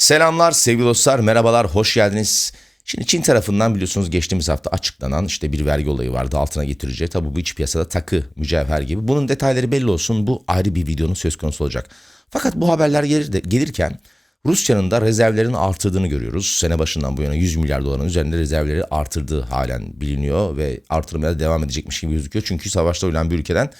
Selamlar sevgili dostlar, merhabalar, hoş geldiniz. Şimdi Çin tarafından biliyorsunuz geçtiğimiz hafta açıklanan işte bir vergi olayı vardı altına getireceği. Tabi bu iç piyasada takı, mücevher gibi. Bunun detayları belli olsun bu ayrı bir videonun söz konusu olacak. Fakat bu haberler gelir gelirken Rusya'nın da rezervlerini artırdığını görüyoruz. Sene başından bu yana 100 milyar doların üzerinde rezervleri artırdığı halen biliniyor ve artırmaya devam edecekmiş gibi gözüküyor. Çünkü savaşta ölen bir ülkeden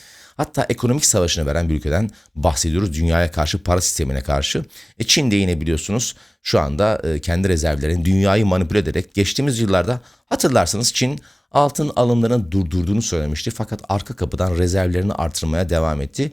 Hatta ekonomik savaşını veren bir ülkeden bahsediyoruz dünyaya karşı para sistemine karşı. E Çin de yine biliyorsunuz şu anda e, kendi rezervlerini dünyayı manipüle ederek geçtiğimiz yıllarda hatırlarsanız Çin altın alımlarını durdurduğunu söylemişti. Fakat arka kapıdan rezervlerini artırmaya devam etti.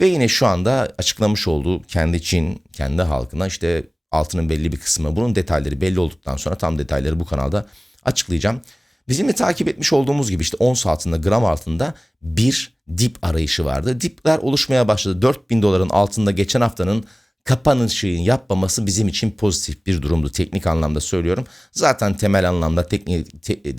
Ve yine şu anda açıklamış olduğu kendi Çin, kendi halkına işte altının belli bir kısmı bunun detayları belli olduktan sonra tam detayları bu kanalda açıklayacağım. Bizim de takip etmiş olduğumuz gibi işte ons altında gram altında bir dip arayışı vardı. Dipler oluşmaya başladı. 4000 doların altında geçen haftanın kapanışın yapmaması bizim için pozitif bir durumdu. Teknik anlamda söylüyorum. Zaten temel anlamda teknik te,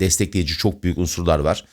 destekleyici çok büyük unsurlar var.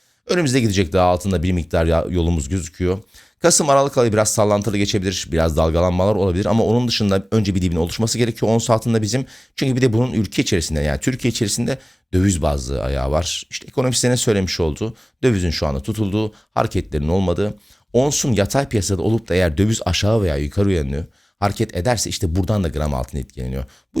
Önümüzde gidecek daha altında bir miktar yolumuz gözüküyor. Kasım Aralık ayı biraz sallantılı geçebilir. Biraz dalgalanmalar olabilir ama onun dışında önce bir dibin oluşması gerekiyor. Ons altında bizim. Çünkü bir de bunun ülke içerisinde yani Türkiye içerisinde döviz bazlı ayağı var. İşte ekonomistlerin söylemiş olduğu dövizin şu anda tutulduğu hareketlerin olmadığı. Onsun yatay piyasada olup da eğer döviz aşağı veya yukarı yönlü hareket ederse işte buradan da gram altın etkileniyor. Bu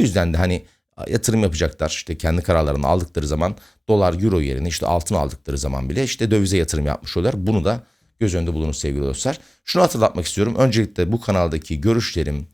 yüzden de hani yatırım yapacaklar işte kendi kararlarını aldıkları zaman dolar euro yerine işte altın aldıkları zaman bile işte dövize yatırım yapmış oluyorlar. Bunu da göz önünde bulunur sevgili dostlar. Şunu hatırlatmak istiyorum. Öncelikle bu kanaldaki görüşlerim,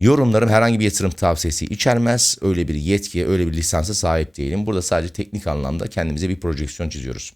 yorumlarım herhangi bir yatırım tavsiyesi içermez. Öyle bir yetkiye, öyle bir lisansa sahip değilim. Burada sadece teknik anlamda kendimize bir projeksiyon çiziyoruz.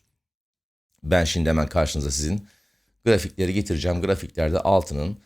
Ben şimdi hemen karşınıza sizin grafikleri getireceğim. Grafiklerde altının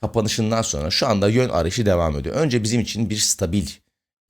kapanışından sonra şu anda yön arayışı devam ediyor. Önce bizim için bir stabil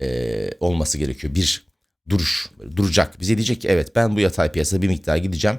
e, olması gerekiyor. Bir duruş, duracak. Bize diyecek ki evet ben bu yatay piyasada bir miktar gideceğim.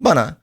Bana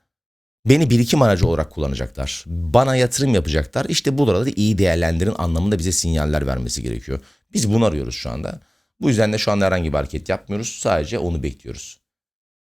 Beni birikim aracı olarak kullanacaklar. Bana yatırım yapacaklar. İşte bu da iyi değerlendirin anlamında bize sinyaller vermesi gerekiyor. Biz bunu arıyoruz şu anda. Bu yüzden de şu anda herhangi bir hareket yapmıyoruz. Sadece onu bekliyoruz.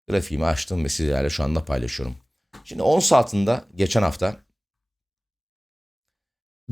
Grafiğimi açtım ve sizlerle şu anda paylaşıyorum. Şimdi 10 saatinde geçen hafta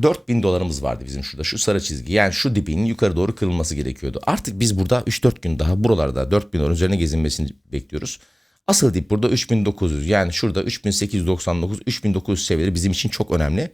4000 dolarımız vardı bizim şurada şu sarı çizgi. Yani şu dibinin yukarı doğru kırılması gerekiyordu. Artık biz burada 3-4 gün daha buralarda 4000 doların üzerine gezinmesini bekliyoruz. Asıl dip burada 3900 yani şurada 3899 3900 seviyeleri bizim için çok önemli.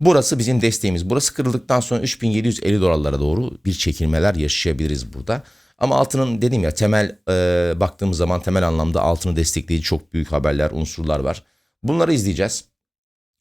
Burası bizim desteğimiz. Burası kırıldıktan sonra 3750 dolarlara doğru bir çekilmeler yaşayabiliriz burada. Ama altının dedim ya temel e, baktığımız zaman temel anlamda altını destekleyici çok büyük haberler, unsurlar var. Bunları izleyeceğiz.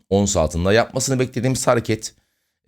Ons altında yapmasını beklediğimiz hareket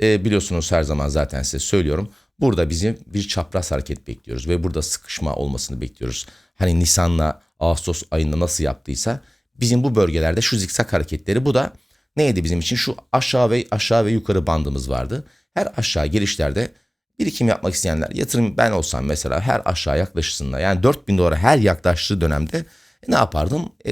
e, biliyorsunuz her zaman zaten size söylüyorum. Burada bizim bir çapraz hareket bekliyoruz ve burada sıkışma olmasını bekliyoruz. Hani Nisan'la Ağustos ayında nasıl yaptıysa bizim bu bölgelerde şu zikzak hareketleri bu da neydi bizim için? Şu aşağı ve aşağı ve yukarı bandımız vardı. Her aşağı gelişlerde birikim yapmak isteyenler yatırım ben olsam mesela her aşağı yaklaşısında yani 4000 dolara her yaklaştığı dönemde e, ne yapardım? E,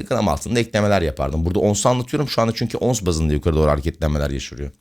gram altında eklemeler yapardım. Burada ons anlatıyorum şu anda çünkü ons bazında yukarı doğru hareketlenmeler yaşıyor.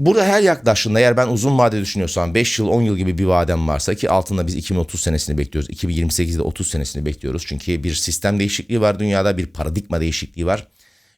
Burada her yaklaştığında eğer ben uzun vade düşünüyorsam 5 yıl 10 yıl gibi bir vadem varsa ki altında biz 2030 senesini bekliyoruz. 2028'de 30 senesini bekliyoruz. Çünkü bir sistem değişikliği var dünyada bir paradigma değişikliği var.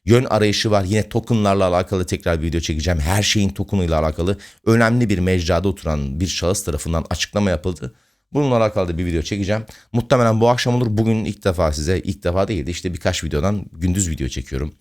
Yön arayışı var. Yine tokenlarla alakalı tekrar bir video çekeceğim. Her şeyin tokenuyla alakalı önemli bir mecrada oturan bir şahıs tarafından açıklama yapıldı. Bununla alakalı bir video çekeceğim. Muhtemelen bu akşam olur. Bugün ilk defa size ilk defa değil de işte birkaç videodan gündüz video çekiyorum.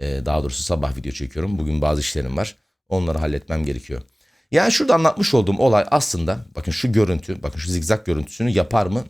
Ee, daha doğrusu sabah video çekiyorum. Bugün bazı işlerim var. Onları halletmem gerekiyor. Yani şurada anlatmış olduğum olay aslında bakın şu görüntü, bakın şu zigzag görüntüsünü yapar mı?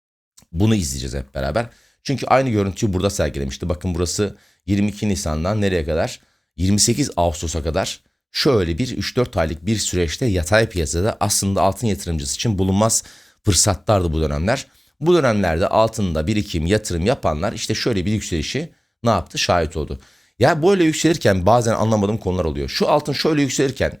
Bunu izleyeceğiz hep beraber. Çünkü aynı görüntüyü burada sergilemişti. Bakın burası 22 Nisan'dan nereye kadar? 28 Ağustos'a kadar şöyle bir 3-4 aylık bir süreçte yatay piyasada aslında altın yatırımcısı için bulunmaz fırsatlardı bu dönemler. Bu dönemlerde altında birikim, yatırım yapanlar işte şöyle bir yükselişi ne yaptı? Şahit oldu. Ya böyle yükselirken bazen anlamadığım konular oluyor. Şu altın şöyle yükselirken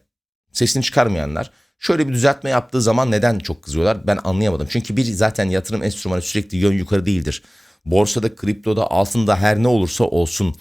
sesini çıkarmayanlar şöyle bir düzeltme yaptığı zaman neden çok kızıyorlar ben anlayamadım. Çünkü bir zaten yatırım enstrümanı sürekli yön yukarı değildir. Borsada, kriptoda, altında her ne olursa olsun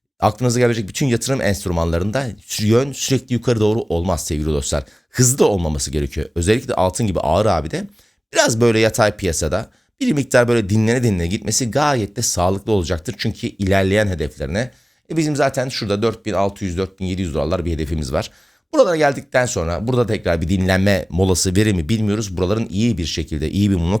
aklınıza gelecek bütün yatırım enstrümanlarında yön sürekli yukarı doğru olmaz sevgili dostlar. Hızlı olmaması gerekiyor. Özellikle altın gibi ağır abi de biraz böyle yatay piyasada bir miktar böyle dinlene dinlene gitmesi gayet de sağlıklı olacaktır. Çünkü ilerleyen hedeflerine e bizim zaten şurada 4600-4700 dolarlar bir hedefimiz var. Buralara geldikten sonra burada tekrar bir dinlenme molası verir mi bilmiyoruz. Buraların iyi bir şekilde iyi bir mumla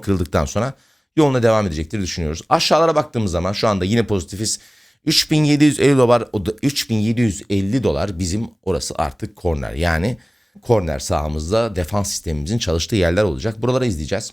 kırıldıktan sonra yoluna devam edecektir düşünüyoruz. Aşağılara baktığımız zaman şu anda yine pozitifiz. 3750 dolar, o da 3750 dolar bizim orası artık korner. Yani korner sahamızda defans sistemimizin çalıştığı yerler olacak. Buralara izleyeceğiz.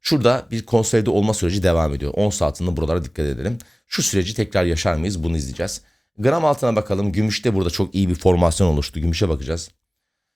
Şurada bir konsolide olma süreci devam ediyor. 10 saatinde buralara dikkat edelim. Şu süreci tekrar yaşar mıyız bunu izleyeceğiz. Gram altına bakalım. Gümüşte burada çok iyi bir formasyon oluştu. Gümüşe bakacağız.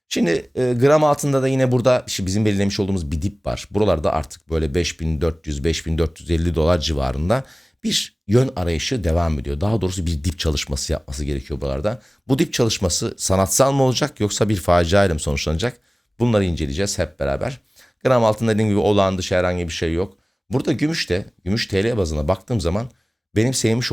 Şimdi e, gram altında da yine burada işte bizim belirlemiş olduğumuz bir dip var. Buralarda artık böyle 5400-5450 dolar civarında bir yön arayışı devam ediyor. Daha doğrusu bir dip çalışması yapması gerekiyor buralarda. Bu dip çalışması sanatsal mı olacak yoksa bir facia ile mi sonuçlanacak? Bunları inceleyeceğiz hep beraber. Gram altında dediğim gibi olağan dışı herhangi bir şey yok. Burada gümüşte, gümüş TL bazına baktığım zaman benim sevmiş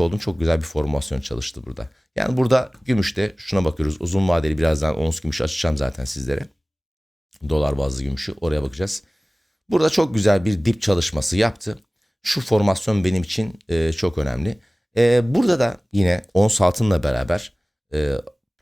olduğum çok güzel bir formasyon çalıştı burada. Yani burada gümüşte şuna bakıyoruz. Uzun vadeli birazdan ons gümüş açacağım zaten sizlere. Dolar bazlı gümüşü oraya bakacağız. Burada çok güzel bir dip çalışması yaptı. Şu formasyon benim için e, çok önemli. E, burada da yine ons altınla beraber e,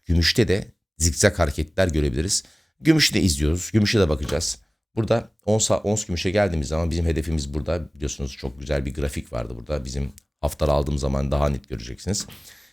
gümüşte de zikzak hareketler görebiliriz. Gümüşü de izliyoruz. Gümüşe de bakacağız. Burada ons, ons gümüşe geldiğimiz zaman bizim hedefimiz burada biliyorsunuz çok güzel bir grafik vardı burada. Bizim haftalar aldığım zaman daha net göreceksiniz.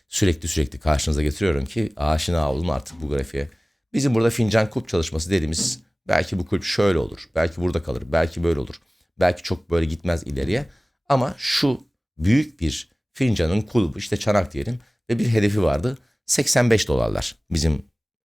Sürekli sürekli karşınıza getiriyorum ki aşina olun artık bu grafiğe. Bizim burada fincan kulp çalışması dediğimiz belki bu kulp şöyle olur. Belki burada kalır. Belki böyle olur. Belki çok böyle gitmez ileriye. Ama şu büyük bir fincanın kulbu işte çanak diyelim ve bir hedefi vardı. 85 dolarlar bizim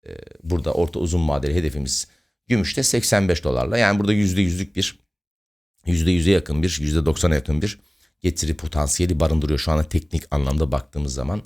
e, burada orta uzun vadeli hedefimiz. Gümüşte 85 dolarla yani burada yüzde yüzlük bir yüzde yüze yakın bir yüzde doksana yakın bir getiri potansiyeli barındırıyor şu anda teknik anlamda baktığımız zaman.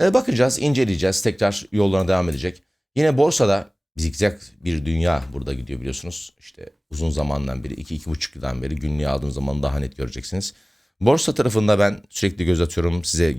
E, bakacağız, inceleyeceğiz. Tekrar yollarına devam edecek. Yine borsada zikzak bir dünya burada gidiyor biliyorsunuz. İşte uzun zamandan beri, iki iki buçuk yıldan beri günlüğü aldığım zaman daha net göreceksiniz. Borsa tarafında ben sürekli göz atıyorum. Size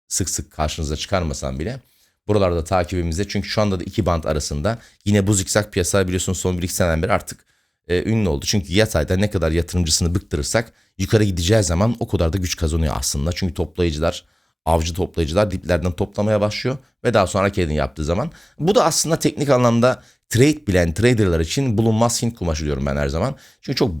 sık sık karşınıza çıkarmasam bile. Buralarda takibimizde çünkü şu anda da iki band arasında yine bu zikzak piyasalar biliyorsunuz son bir iki seneden beri artık e, ünlü oldu. Çünkü yatayda ne kadar yatırımcısını bıktırırsak yukarı gideceği zaman o kadar da güç kazanıyor aslında. Çünkü toplayıcılar, avcı toplayıcılar diplerden toplamaya başlıyor ve daha sonra hareketini yaptığı zaman. Bu da aslında teknik anlamda trade bilen traderlar için bulunmaz Hint kumaşı diyorum ben her zaman. Çünkü çok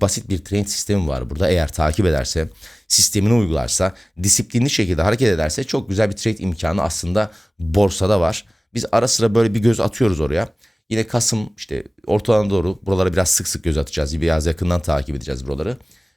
basit bir trade sistemi var burada. Eğer takip ederse, sistemini uygularsa, disiplinli şekilde hareket ederse çok güzel bir trade imkanı aslında borsada var. Biz ara sıra böyle bir göz atıyoruz oraya. Yine Kasım işte ortalarına doğru buralara biraz sık sık göz atacağız. Biraz yakından takip edeceğiz buraları.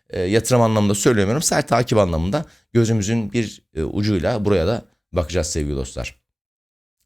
E, yatırım anlamında söylemiyorum. Sadece takip anlamında gözümüzün bir e, ucuyla buraya da bakacağız sevgili dostlar.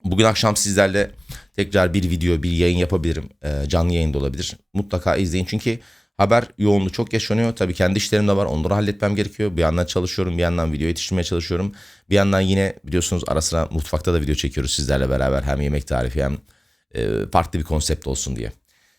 Bugün akşam sizlerle tekrar bir video, bir yayın yapabilirim. E, canlı yayında olabilir. Mutlaka izleyin çünkü haber yoğunluğu çok yaşanıyor. Tabii kendi işlerim de var. Onları halletmem gerekiyor. Bir yandan çalışıyorum, bir yandan video yetiştirmeye çalışıyorum. Bir yandan yine biliyorsunuz ara sıra mutfakta da video çekiyoruz sizlerle beraber. Hem yemek tarifi hem e, farklı bir konsept olsun diye.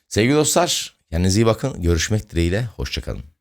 Sevgili dostlar kendinize iyi bakın. Görüşmek dileğiyle. Hoşçakalın.